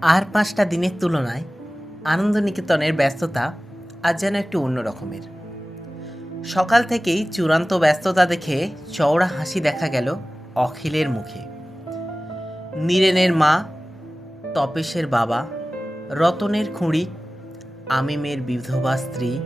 আর পাঁচটা দিনের তুলনায় আনন্দ নিকেতনের ব্যস্ততা আজ যেন একটু অন্য রকমের। সকাল থেকেই চূড়ান্ত ব্যস্ততা দেখে চওড়া হাসি দেখা গেল অখিলের মুখে। নীরেনের মা, তপেশের বাবা, রতনের খুঁড়ি, আমিমের বিধবা স্ত্রী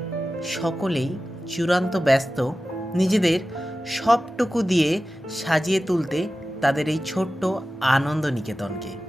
সকলেই চূড়ান্ত ব্যস্ত নিজেদের সবটুকু দিয়ে সাজিয়ে তুলতে তাদের এই ছোট্ট আনন্দ নিকেতনকে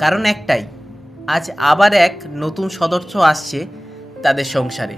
কারণ একটাই, আজ আবার এক নতুন সদস্য আসছে তাদের সংসারে।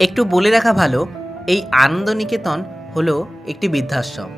একটু বলে রাখা ভালো, এই আনন্দ নিকেতন হলো একটি বৃদ্ধাশ্রম,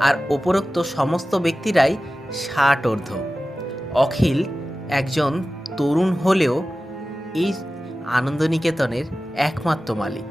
আর উপরোক্ত সমস্ত ব্যক্তিরাই ষাট ঊর্ধ্ব অখিল একজন তরুণ হলেও এই আনন্দনিকেতনের একমাত্র মালিক।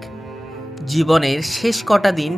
জীবনের শেষ কটা দিন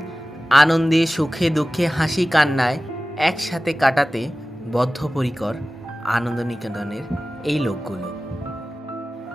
আনন্দে সুখে দুঃখে হাসি কান্নায় একসাথে কাটাতে বদ্ধপরিকর আনন্দনিকেতনের এই লোকগুলো।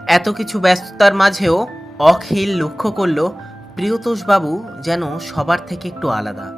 এত কিছু ব্যস্ততার মাঝেও অখিল লক্ষ্য করল প্রিয়তোষবাবু যেন সবার থেকে একটু আলাদা।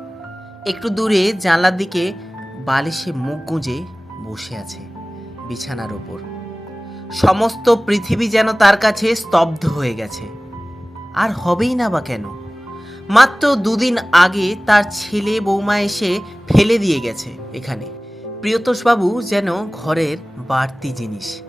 একটু দূরে জানলার দিকে বালিশে মুখ গুঁজে বসে আছে বিছানার ওপর। সমস্ত পৃথিবী যেন তার কাছে স্তব্ধ হয়ে গেছে। আর হবেই না বা কেন? মাত্র দুদিন আগে তার ছেলে বৌমা এসে ফেলে দিয়ে গেছে এখানে। প্রিয়তোষবাবু যেন ঘরের বাড়তি জিনিস,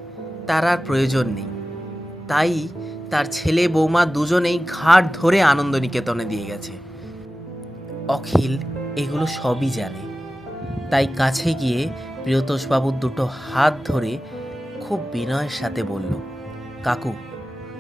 তার আর প্রয়োজন নেই। তাই তার ছেলে বৌমা দুজনেই ঘাট ধরে আনন্দ নিকেতনে দিয়ে গেছে। অখিল এগুলো সবই জানে। তাই কাছে গিয়ে প্রিয়তোষবাবুর দুটো হাত ধরে খুব বিনয়ের সাথে বলল, কাকু,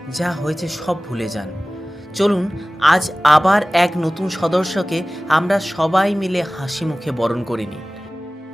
যা হয়েছে সব ভুলে যান। চলুন, আজ আবার এক নতুন সদস্যকে আমরা সবাই মিলে হাসি মুখে বরণ করে নিই।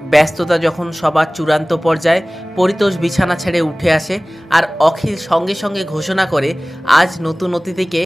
ব্যস্ততা যখন সবার চূড়ান্ত পর্যায়ে পরিতোষ বিছানা ছেড়ে উঠে আসে আর অখিল সঙ্গে সঙ্গে ঘোষণা করে আজ নতুন অতিথিকে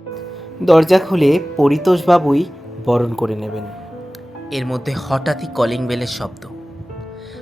দরজা খুলে পরিতোষবাবুই বরণ করে নেবেন। এর মধ্যে হঠাৎই কলিং বেলের শব্দ।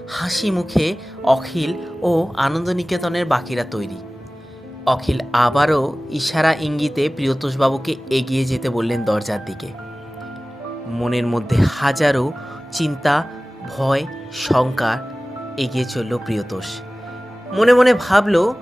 হাসি মুখে অখিল ও আনন্দনিকেতনের বাকিরা তৈরি। অখিল আবারও ইশারা ইঙ্গিতে প্রিয়তোষবাবুকে এগিয়ে যেতে বললেন দরজার দিকে। মনের মধ্যে হাজারো চিন্তা ভয়, শঙ্কা এগিয়ে চলল প্রিয়তোষ। মনে মনে ভাবল,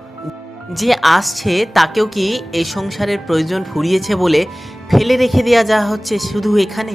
যে আসছে তাকেও কি এই সংসারের প্রয়োজন ফুরিয়েছে বলে ফেলে রেখে দেওয়া যা হচ্ছে শুধু এখানে?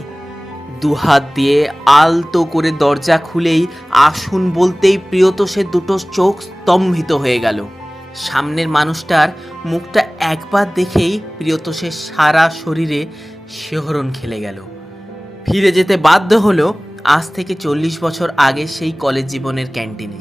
দুহাত দিয়ে আলতো করে দরজা খুলেই আসুন বলতেই প্রিয়তোষের দুটো চোখ স্তম্ভিত হয়ে গেল। সামনের মানুষটার মুখটা একবার দেখেই প্রিয়তোষের সারা শরীরে শিহরণ খেলে গেল। ফিরে যেতে বাধ্য হলো আজ থেকে চল্লিশ বছর আগে সেই কলেজ জীবনের ক্যান্টিনে,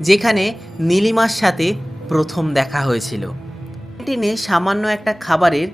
যেখানে নীলিমার সাথে প্রথম দেখা হয়েছিল। ক্যান্টিনে সামান্য একটা খাবারের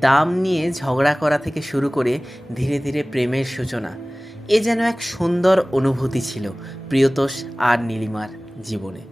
দাম নিয়ে ঝগড়া করা থেকে শুরু করে ধীরে ধীরে প্রেমের সূচনা, এ যেন এক সুন্দর অনুভূতি ছিল প্রিয়তোষ আর নীলিমার জীবনে।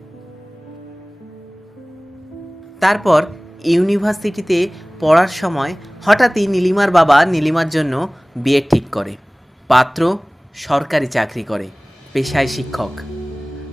তারপর ইউনিভার্সিটিতে পড়ার সময় হঠাৎই নীলিমার বাবা নীলিমার জন্য বিয়ে ঠিক করে, পাত্র সরকারি চাকরি করে, পেশায় শিক্ষক।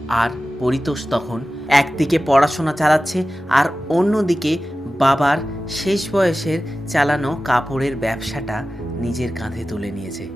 আর পরিতোষ তখন একদিকে পড়াশোনা চালাচ্ছে আর অন্যদিকে বাবার শেষ বয়সের চালানো কাপড়ের ব্যবসাটা নিজের কাঁধে তুলে নিয়েছে।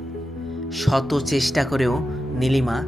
শত চেষ্টা করেও নীলিমা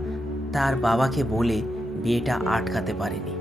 তার বাবাকে বলে বিয়েটা আটকাতে পারেনি।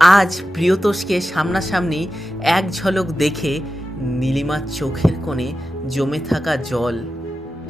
আজ প্রিয়তোষকে সামনাসামনি এক ঝলক দেখে নীলিমার চোখের কোণে জমে থাকা জল,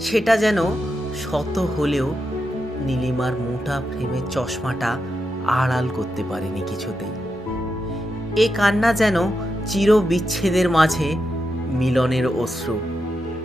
সেটা যেন শত হলেও নীলিমার মোটা ফ্রেমের চশমাটা আড়াল করতে পারেনি কিছুতেই। এ কান্না যেন চিরবিচ্ছেদের মাঝে মিলনের অশ্রু,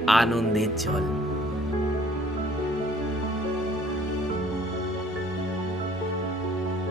আনন্দের জল।